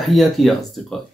تحياتي يا أصدقائي.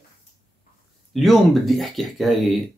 اليوم بدي أحكي حكاية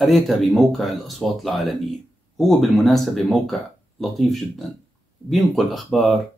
قريتها بموقع الأصوات العالمية. هو بالمناسبة موقع لطيف جدا. بينقل أخبار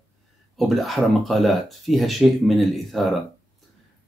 أو بالأحرى مقالات فيها شيء من الإثارة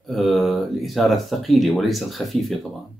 آه الإثارة الثقيلة وليس الخفيفة طبعا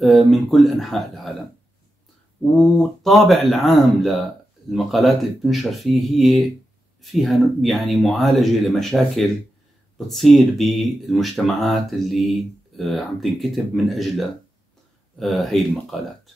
آه من كل أنحاء العالم. والطابع العام للمقالات اللي بتنشر فيه هي فيها يعني معالجة لمشاكل بتصير بالمجتمعات اللي آه، عم تنكتب من أجل آه، هي المقالات.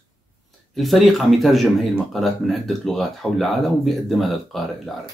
الفريق عم يترجم هي المقالات من عدة لغات حول العالم وبيقدمها للقارئ العربي.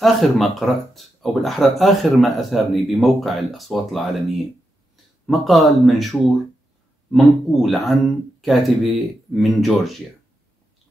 آخر ما قرأت أو بالأحرى آخر ما أثارني بموقع الأصوات العالمية مقال منشور منقول عن كاتبة من جورجيا.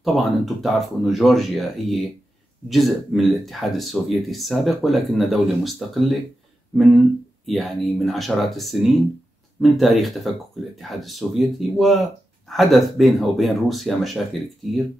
طبعا أنتم بتعرفوا أنه جورجيا هي جزء من الاتحاد السوفيتي السابق ولكنها دولة مستقلة من يعني من عشرات السنين من تاريخ تفكك الاتحاد السوفيتي وحدث بينها وبين روسيا مشاكل كثير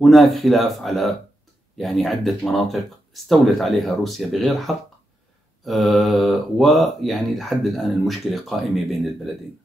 هناك خلاف على يعني عدة مناطق استولت عليها روسيا بغير حق أه ويعني لحد الآن المشكلة قائمة بين البلدين.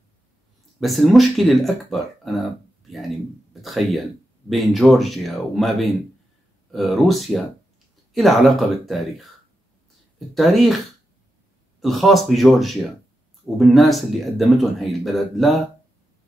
بس المشكلة الأكبر أنا يعني بتخيل بين جورجيا وما بين روسيا إلى علاقة بالتاريخ. التاريخ الخاص بجورجيا وبالناس اللي قدمتهم هي البلد لا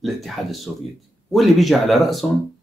الاتحاد السوفيتي واللي بيجي على رأسهم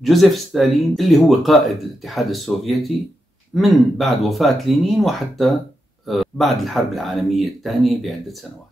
جوزيف ستالين اللي هو قائد الاتحاد السوفيتي من بعد وفاة لينين وحتى آه، بعد الحرب العالمية الثانية بعدة سنوات.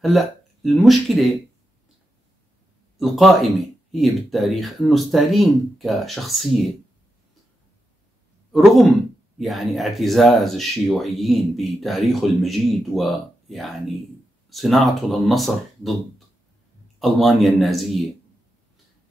هلأ المشكلة القائمة هي بالتاريخ أنه ستالين كشخصية رغم يعني اعتزاز الشيوعيين بتاريخه المجيد ويعني صناعته للنصر ضد ألمانيا النازية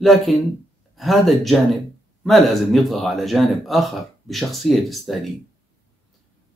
لكن هذا الجانب ما لازم يطغى على جانب آخر بشخصية ستالين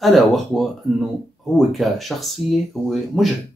ألا وهو أنه هو كشخصية هو مجرم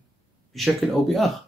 بشكل أو بآخر.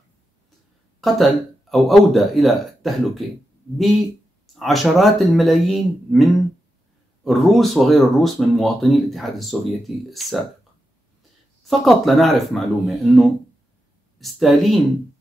قتل أو أودى إلى التهلكة بعشرات الملايين من الروس وغير الروس من مواطني الاتحاد السوفيتي السابق. فقط لنعرف معلومة أنه ستالين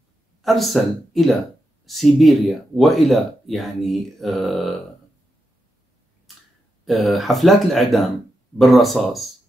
أرسل إلى سيبيريا وإلى يعني آه، آه، حفلات الإعدام بالرصاص.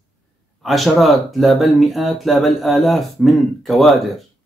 عشرات لا بل مئات لا بل آلاف من كوادر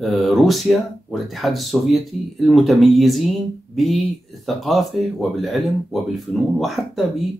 روسيا والاتحاد السوفيتي المتميزين بالثقافة وبالعلم وبالفنون وحتى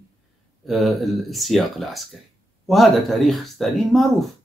بالسياق العسكري. وهذا تاريخ ستالين معروف.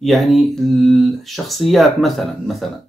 يعني الشخصيات مثلا مثلا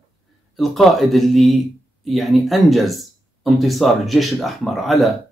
القائد اللي يعني أنجز انتصار الجيش الأحمر على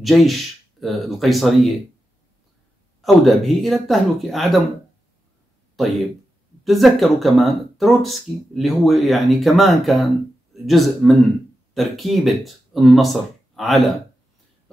جيش آه، القيصرية أودى به إلى التهلكة. أعدمه. طيب تتذكروا كمان تروتسكي اللي هو يعني كمان كان جزء من تركيبة النصر على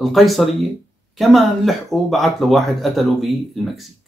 القيصرية كمان لحقوا بعث له واحد قتله بالمكسيك.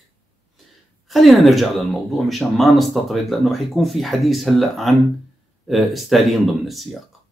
خلينا نرجع للموضوع مشان ما نستطرد لأنه رح يكون في حديث هلأ عن آه، ستالين ضمن السياق.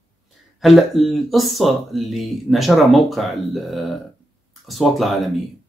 هلأ القصة اللي نشرها موقع الأصوات العالمية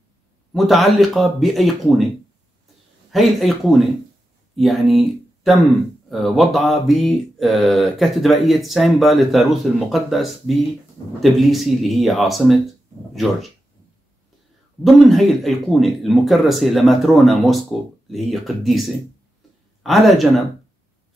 متعلقة بأيقونة. هي الأيقونة يعني تم آه، وضعها بكاتدرائية سامبا للثالوث المقدس بتبليسي اللي هي عاصمة جورجيا. ضمن هي الأيقونة المكرسة لماترونا موسكو اللي هي قديسة على جنب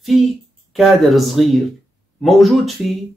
في كادر صغير موجود فيه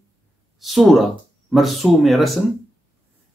صورة مرسومة رسم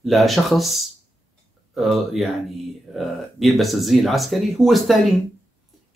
لشخص آه، يعني آه، بيلبس الزي العسكري هو ستالين.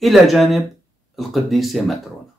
إلى جانب القديسة ماترونا.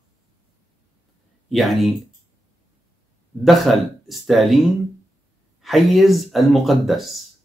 يعني دخل ستالين حيز المقدس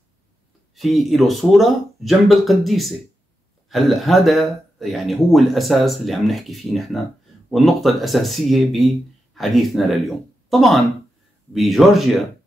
في له صورة جنب القديسة. هلأ هذا يعني هو الأساس اللي عم نحكي فيه نحن والنقطة الأساسية بحديثنا لليوم. طبعا بجورجيا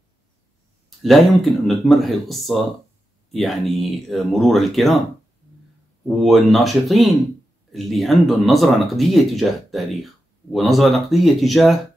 لا يمكن أن تمر هي القصة يعني مرور الكرام والناشطين اللي عندهم نظرة نقدية تجاه التاريخ ونظرة نقدية تجاه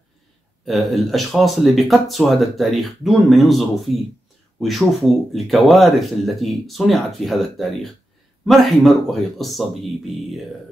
آه، الأشخاص اللي بيقدسوا هذا التاريخ دون ما ينظروا فيه ويشوفوا الكوارث التي صنعت في هذا التاريخ ما رح يمرقوا هي القصة ب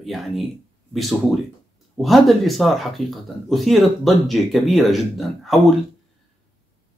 يعني بسهولة. وهذا اللي صار حقيقة. أثيرت ضجة كبيرة جدا حول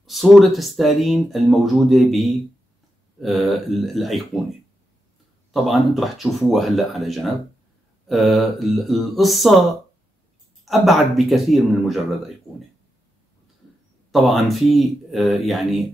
صورة ستالين الموجودة بالأيقونة آه، طبعا أنتم رح تشوفوها هلأ على جنب. القصة أبعد بكثير من مجرد أيقونة. طبعا في آه، يعني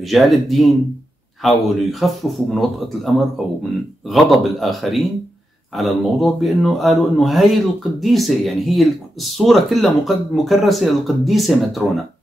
رجال الدين حاولوا يخففوا من وطأة الأمر أو من غضب الآخرين على الموضوع بأنه قالوا أنه هي القديسة يعني هي الصورة كلها مكرسة للقديسة مترونا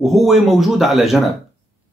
وهو موجود على جنب.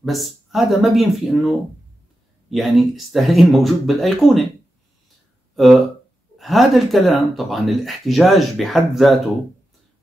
بس هذا ما بينفي أنه يعني ستالين موجود بالأيقونة. آه هذا الكلام طبعا الاحتجاج بحد ذاته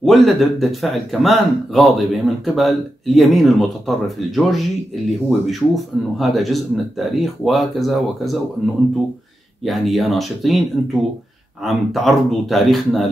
ولد ردة فعل كمان غاضبة من قبل اليمين المتطرف الجورجي اللي هو بيشوف إنه هذا جزء من التاريخ وكذا وكذا وإنه أنتم يعني يا ناشطين أنتم عم تعرضوا تاريخنا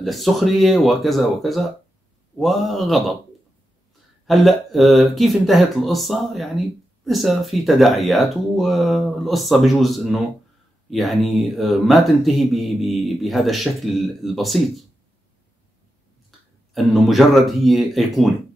للسخرية وكذا وكذا وغضب. هلأ آه، كيف انتهت القصة؟ يعني لسه في تداعيات والقصة بجوز إنه يعني آه، ما تنتهي بهذا الشكل البسيط. أنه مجرد هي أيقونة.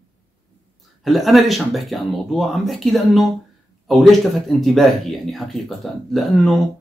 هلأ أنا ليش عم بحكي عن الموضوع؟ عم بحكي لأنه أو ليش لفت انتباهي يعني حقيقة؟ لأنه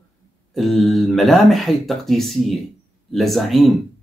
الملامح هي التقديسية لزعيم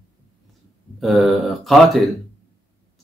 آه، قاتل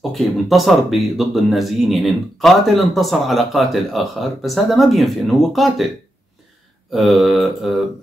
أوكي انتصر ضد النازيين يعني قاتل انتصر على قاتل آخر بس هذا ما بينفي إنه هو قاتل.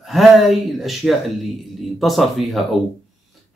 هاي الأشياء اللي اللي انتصر فيها أو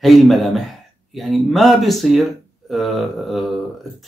هي الملامح يعني ما بيصير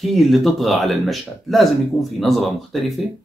هي اللي تطغى على المشهد. لازم يكون في نظرة مختلفة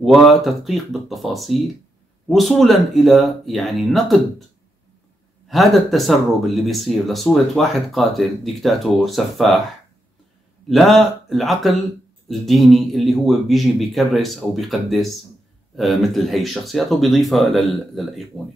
وتدقيق بالتفاصيل وصولا إلى يعني نقد هذا التسرب اللي بيصير لصورة واحد قاتل ديكتاتور سفاح لا العقل الديني اللي هو بيجي بيكرس أو بيقدس. آه، مثل هي الشخصيات وبيضيفها للأيقونة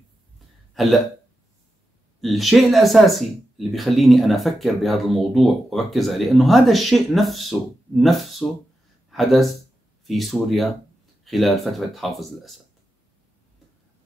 هلأ الشيء الأساسي اللي بيخليني أنا أفكر بهذا الموضوع وأركز عليه إنه هذا الشيء نفسه نفسه حدث في سوريا خلال فترة حافظ الأسد.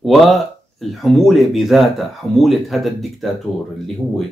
والحمولة بذاتها حمولة هذا الدكتاتور اللي هو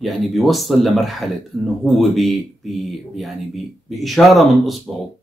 يعني بيوصل لمرحلة إنه هو بي بي يعني بي بإشارة من أصبعه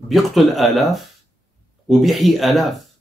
بيقتل آلاف وبيحيي آلاف.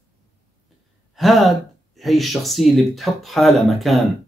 هاد هي الشخصية اللي بتحط حالها مكان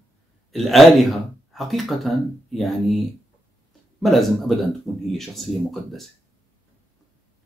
الآلهة. حقيقة يعني ما لازم أبدا تكون هي شخصية مقدسة.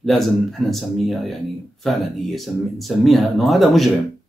لازم نحن نسميها يعني فعلا هي نسميها إنه هذا مجرم.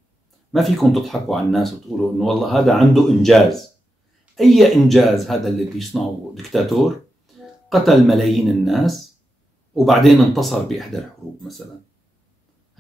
ما فيكم تضحكوا على الناس وتقولوا إنه والله هذا عنده إنجاز. أي إنجاز هذا اللي بيصنعه دكتاتور؟ قتل ملايين الناس وبعدين انتصر بإحدى الحروب مثلا.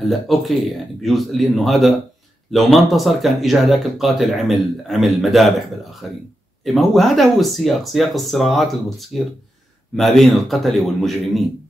هلا أوكي يعني بجوز لي إنه هذا لو ما انتصر كان اجى هذاك القاتل عمل عمل مذابح بالآخرين إيه ما هو هذا هو السياق سياق الصراعات اللي بتصير ما بين القتلة والمجرمين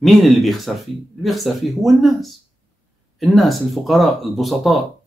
مين اللي بيخسر فيه؟ اللي بيخسر فيه هو الناس الناس الفقراء البسطاء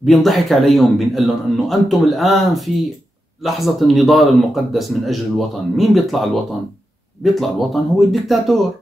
بينضحك عليهم بينقال لهم إنه أنتم الآن في لحظة النضال المقدس من أجل الوطن، مين بيطلع الوطن؟ بيطلع الوطن هو الدكتاتور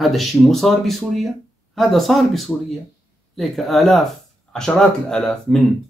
هذا الشيء مو صار بسوريا؟ هذا صار بسوريا. ليك آلاف عشرات الآلاف من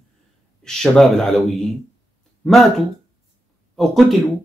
الشباب العلويين ماتوا أو قتلوا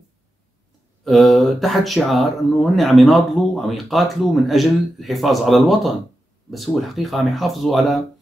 آه، تحت شعار أنه هن عم يناضلوا عم يقاتلوا من أجل الحفاظ على الوطن. بس هو الحقيقة عم يحافظوا على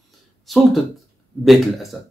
سلطة بيت الأسد.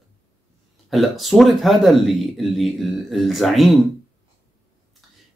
هلأ صورة هذا اللي اللي الزعيم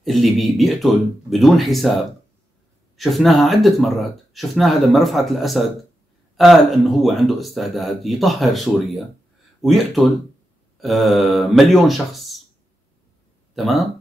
اللي بي بيقتل بدون حساب شفناها عدة مرات. شفناها لما رفعت الأسد قال إنه هو عنده استعداد يطهر سوريا ويقتل آه، مليون شخص. تمام؟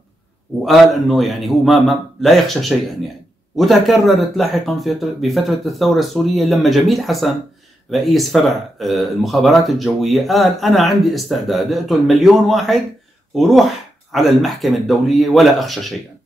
وقال إنه يعني هو ما, ما لا يخشى شيئا يعني. وتكررت لاحقا بفتره الثورة السورية لما جميل حسن رئيس فرع آه، المخابرات الجوية قال أنا عندي استعداد أقتل مليون واحد وروح على المحكمة الدولية ولا أخشى شيئا.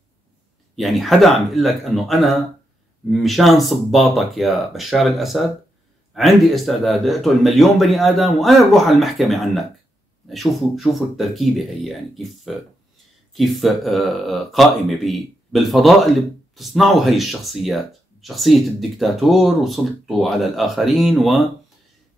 يعني حدا عم يقول لك إنه أنا مشان صباطك يا بشار الأسد عندي استعداد أقتل مليون بني آدم وأنا بروح على المحكمة عنك. شوفوا شوفوا التركيبة هي يعني كيف كيف آه، آه، قائمة بالفضاء اللي بتصنعه هي الشخصيات شخصية الدكتاتور وسلطته على الآخرين و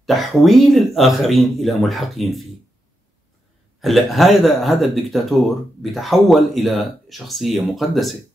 تحويل الآخرين إلى ملحقين فيه. هلأ هذا هذا الدكتاتور بيتحول إلى شخصية مقدسة.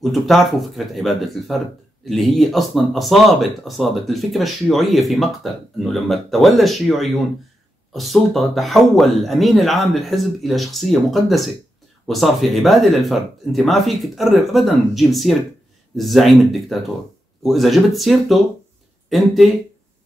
وأنتم بتعرفوا فكرة عبادة الفرد اللي هي أصلا أصابت أصابت الفكرة الشيوعية في مقتل أنه لما تولى الشيوعيون السلطة تحول الأمين العام للحزب إلى شخصية مقدسة وصار في عبادة للفرد. أنت ما فيك تقرب أبدا تجيب سيرة الزعيم الدكتاتور. وإذا جبت سيرته أنت آه،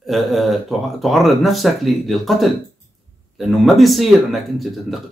آه، تعرض نفسك للقتل لأنه ما بيصير أنك أنت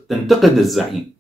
تنتقد الزعيم.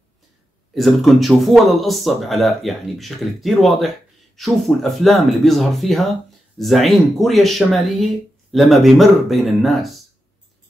إذا بدكم تشوفوها للقصة على يعني بشكل كتير واضح شوفوا الأفلام اللي بيظهر فيها زعيم كوريا الشمالية لما بيمر بين الناس.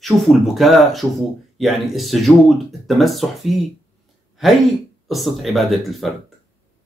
شوفوا البكاء شوفوا يعني السجود التمسح فيه. هي قصة عبادة الفرد.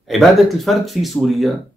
عبادة الفرد في سوريا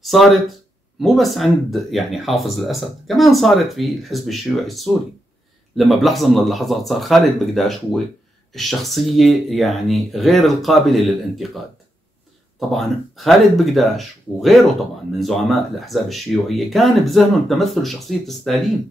صارت مو بس عند يعني حافظ الأسد كمان صارت في الحزب الشيوعي السوري. لما بلحظة من اللحظات صار خالد بقداش هو الشخصية يعني غير القابلة للانتقاد. طبعا خالد بقداش وغيره طبعا من زعماء الأحزاب الشيوعية كان بذهنهم تمثل شخصية ستالين.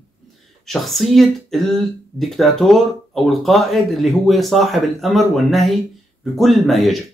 شخصية الدكتاتور أو القائد اللي هو صاحب الأمر والنهي بكل ما يجب.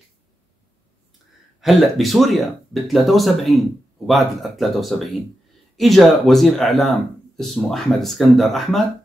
هلأ بسوريا بال 73 وبعد ال 73 اجى وزير إعلام اسمه أحمد إسكندر أحمد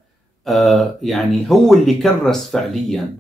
آه يعني هو اللي كرس فعليا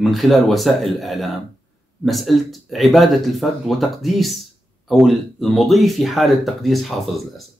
من خلال وسائل الإعلام مساله عبادة الفرد وتقديس أو المضي في حالة تقديس حافظ الأسد.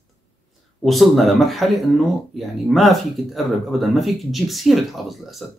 وصلنا لمرحلة إنه يعني ما فيك تقرب ابدا ما فيك تجيب سيرة حافظ الأسد.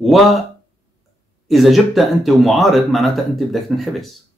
و إذا جبتها أنت ومعارض معناتها أنت بدك تنحبس.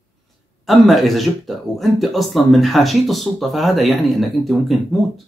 أما إذا جبتها وأنت أصلا من حاشية السلطة فهذا يعني إنك أنت ممكن تموت.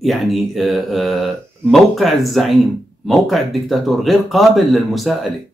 يعني آه، آه، موقع الزعيم. موقع الدكتاتور غير قابل للمساءلة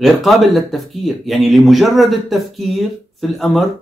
غير قابل للتفكير يعني لمجرد التفكير في الأمر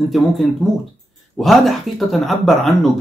أنت ممكن تموت. وهذا حقيقة عبر عنه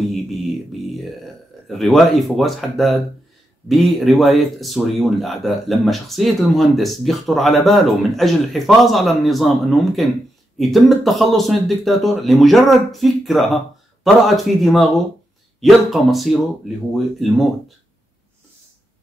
بالروائي فواز حداد برواية السوريون الأعداء. لما شخصية المهندس بيخطر على باله من أجل الحفاظ على النظام أنه ممكن يتم التخلص من الدكتاتور لمجرد فكرة طرأت في دماغه يلقى مصيره اللي هو الموت.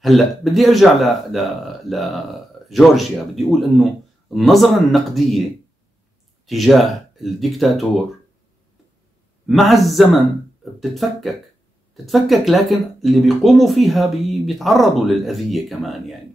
هلا بدي ارجع ل ل لجورجيا بدي أقول انه النظرة النقدية تجاه الدكتاتور مع الزمن بتتفكك. تتفكك لكن اللي بيقوموا فيها بي بيتعرضوا للأذية كمان يعني.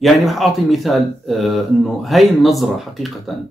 يعني رح أعطي مثال آه أنه هاي النظرة حقيقة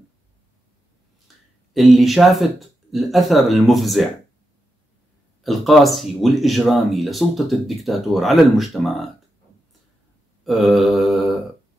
اللي شافت الأثر المفزع القاسي والإجرامي لسلطة الدكتاتور على المجتمعات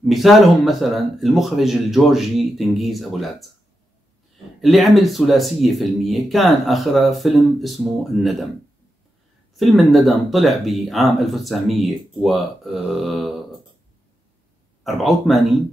مثالهم مثلا المخرج الجورجي تنجيز أبو لاتزا اللي عمل ثلاثية فيلمية كان آخرها فيلم اسمه الندم. فيلم الندم طلع بعام 1984 آه،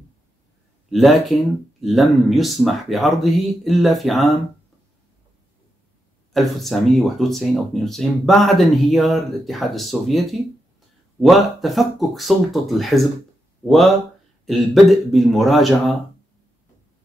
لكن لم يسمح بعرضه إلا في عام 1991 أو 92 بعد انهيار الاتحاد السوفيتي. وتفكك سلطة الحزب والبدء بالمراجعة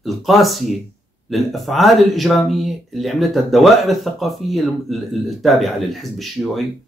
القاسية للأفعال الإجرامية اللي عملتها الدوائر الثقافية التابعة للحزب الشيوعي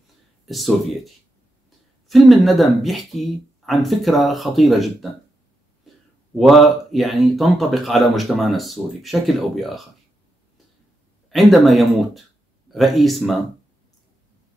السوفيتي. فيلم الندم بيحكي عن فكرة خطيرة جدا ويعني تنطبق على مجتمعنا السوري بشكل أو بآخر. عندما يموت رئيس ما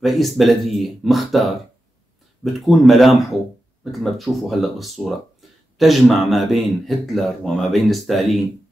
رئيس بلدية مختار بتكون ملامحه مثل ما بتشوفوا هلأ بالصورة. تجمع ما بين هتلر وما بين ستالين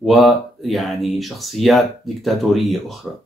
ويعني شخصيات ديكتاتورية أخرى.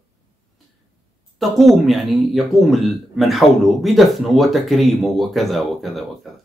تقوم يعني يقوم من حوله بدفنه وتكريمه وكذا وكذا وكذا.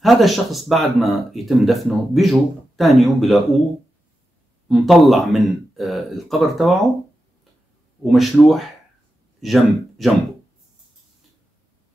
هذا الشخص بعد ما يتم دفنه بيجوا ثاني يوم بلاقوه مطلع من آه، القبر تبعه ومشلوح جنب جنبه.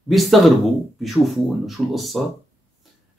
بيستغربوا بيشوفوا إنه شو القصة.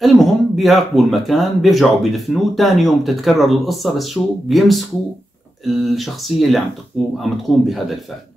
المهم بيراقبوا المكان بيرجعوا بيدفنوه ثاني يوم تتكرر القصة بس شو؟ بيمسكوا الشخصية اللي عم تقوم عم تقوم بهذا الفعل.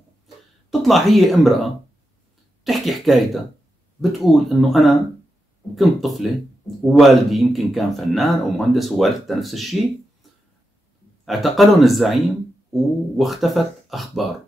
تطلع هي امرأة تحكي حكايتها بتقول إنه أنا كنت طفلة ووالدي يمكن كان فنان أو مهندس ووالدتها نفس الشيء. اعتقلهم الزعيم واختفت اخباره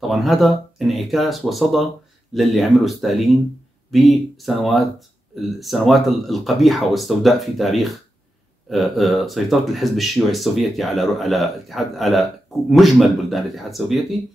طبعا هذا انعكاس وصدى للي عمله ستالين بسنوات السنوات القبيحة والسوداء في تاريخ آه، آه، سيطرة الحزب الشيوعي السوفيتي على على الاتحاد على مجمل بلدان الاتحاد السوفيتي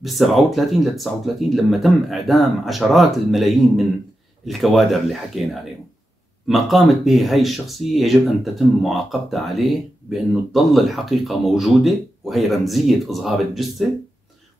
بال 37 ل 39 لما تم إعدام عشرات الملايين من الكوادر اللي حكينا عليهم. ما قامت به هاي الشخصية يجب أن تتم معاقبتها عليه بأنه تضل الحقيقة موجودة وهي رمزية إظهار الجثة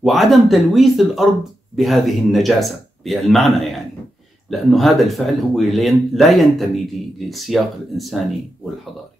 وعدم تلويث الأرض بهذه النجاسة بالمعنى يعني. لأنه هذا الفعل هو لا ينتمي للسياق الإنساني والحضاري.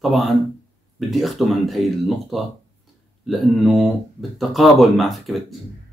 طبعا بدي أختم عند هي النقطة لأنه بالتقابل مع فكرة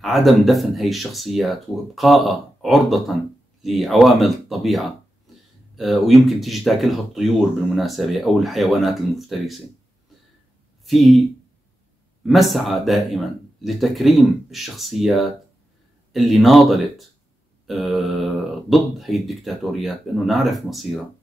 عدم دفن هي الشخصيات وإبقائها عرضة لعوامل الطبيعة آه، ويمكن تيجي تاكلها الطيور بالمناسبة أو الحيوانات المفترسة. في مسعى دائما لتكريم الشخصيات اللي ناضلت آه، ضد هي الدكتاتوريات بأنه نعرف مصيرها.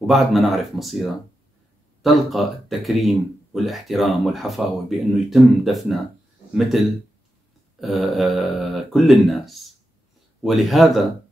وبعد ما نعرف مصيرها تلقى التكريم والاحترام والحفاوة بأنه يتم دفنها مثل آه، كل الناس. ولهذا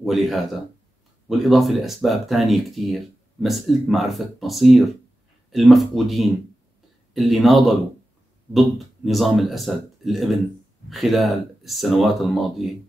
ولهذا بالإضافة لأسباب تانية كتير مسألة معرفة مصير المفقودين اللي ناضلوا ضد نظام الأسد الإبن خلال السنوات الماضية.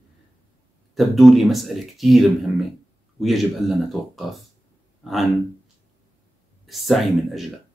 تبدو لي مسألة كتير مهمة ويجب ألا نتوقف عن السعي من أجلها.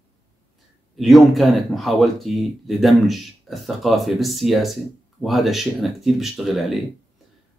اليوم كانت محاولتي لدمج الثقافة بالسياسة وهذا الشيء أنا كتير بشتغل عليه.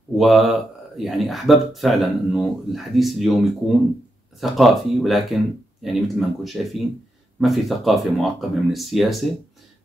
ويعني أحببت فعلا أنه الحديث اليوم يكون ثقافي ولكن يعني مثل ما نكون شايفين ما في ثقافة معقمة من السياسة.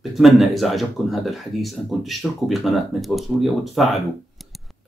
بتمنى إذا عجبكم هذا الحديث أنكم تشتركوا بقناة مترو سوريا وتفعلوا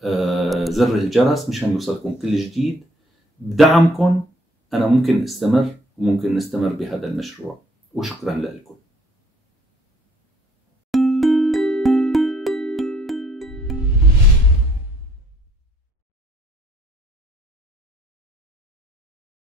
آه، زر الجرس مشان يوصلكم كل جديد. بدعمكم أنا ممكن أستمر وممكن نستمر بهذا المشروع. وشكرا لكم.